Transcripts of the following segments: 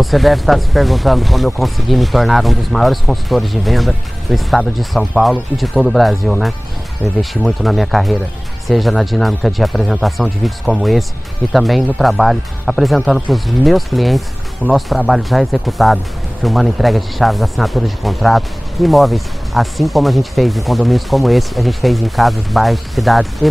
Você deve estar se perguntando como eu consegui me tornar um dos maiores consultores de venda do estado de São Paulo e de todo o Brasil, né? Eu investi muito na minha carreira, seja na dinâmica de apresentação de vídeos como esse e também no trabalho, apresentando para os meus clientes o nosso trabalho já executado, filmando entregas de chaves, assinaturas de contrato, imóveis, assim como a gente fez em condomínios como esse, a gente fez em casas, bairros, cidades e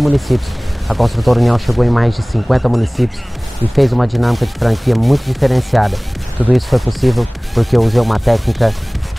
municípios. A Construtora União chegou em mais de 50 municípios e fez uma dinâmica de franquia muito diferenciada. Tudo isso foi possível porque eu usei uma técnica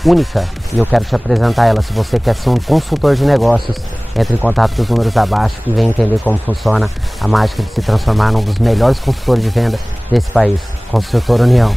única e eu quero te apresentar ela. Se você quer ser um consultor de negócios, entre em contato com os números abaixo e venha entender como funciona a mágica de se transformar num dos melhores consultores de venda desse país. Construtor União.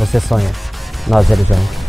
Você sonha, nós realizamos.